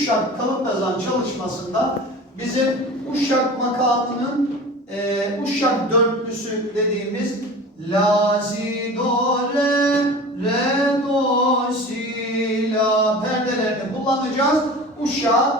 Uşak kalıp ezan çalışmasında bizim Uşak makamının e, Uşak dörtlüsü dediğimiz La, Si, Do, Re, Re, Do, Si, La perdelerini kullanacağız. Uşak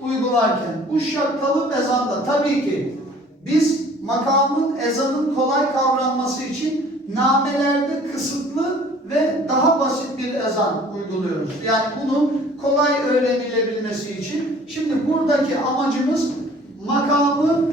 uygularken. Uşak kalıp ezanda tabii ki biz makamın ezanın kolay kavranması için namelerde kısıtlı ve daha basit bir ezan uyguluyoruz. Yani bunu kolay öğrenilebilmesi için. Şimdi buradaki amacımız makamı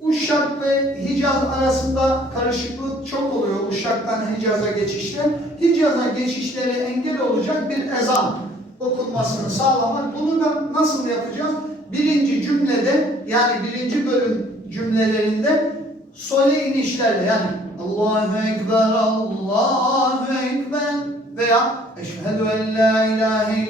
Uşak ve Hicaz arasında karışıklık çok oluyor Uşak'tan Hicaz'a geçişte. Hicaz'a geçişlere engel olacak bir ezan okunmasını sağlamak. Bunu da nasıl yapacağız? Birinci cümlede yani birinci bölüm cümlelerinde sole inişlerle yani Allahu Ekber, Allahu Ekber veya Eşhedü en la ilahe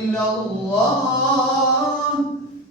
illallah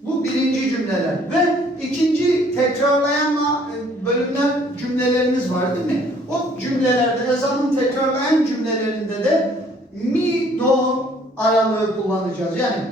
bu birinci cümleler ve ikinci tekrarlayan ma- bölümler cümlelerimiz var değil mi? O cümlelerde ezanın tekrarlayan cümlelerinde de mi do aralığı kullanacağız. Yani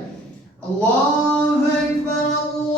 Allahu Ekber Allahu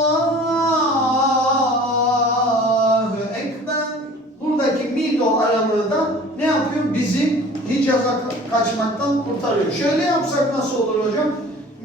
kaçmaktan kurtarıyor. Şöyle yapsak nasıl olur hocam?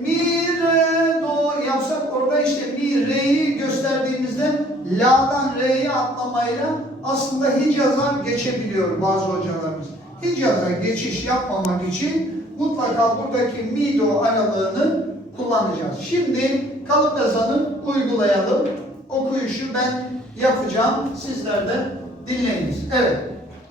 Mi, re, do yapsak orada işte mi, re'yi gösterdiğimizde la'dan re'yi atlamayla aslında Hicaz'a geçebiliyor bazı hocalarımız. Hicaz'a geçiş yapmamak için mutlaka buradaki mi, do aralığını kullanacağız. Şimdi kalıp ezanı uygulayalım. Okuyuşu ben yapacağım. Sizler de dinleyiniz. Evet.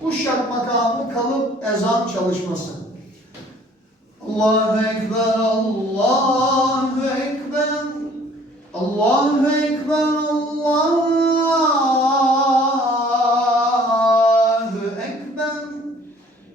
Uşak makamı kalıp ezan çalışması. Allahu Ekber, Allahu Ekber, Allahu Ekber, Allahu Ekber.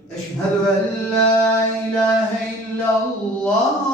Eşhedü en la ilahe illallah.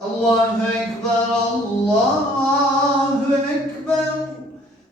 Allahu Ekber, Allahu Ekber.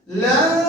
La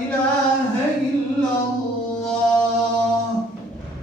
ilahe illallah.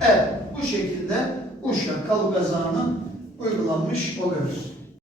Evet, bu şekilde Uşa Kalgazan'ın uygulanmış oluyoruz.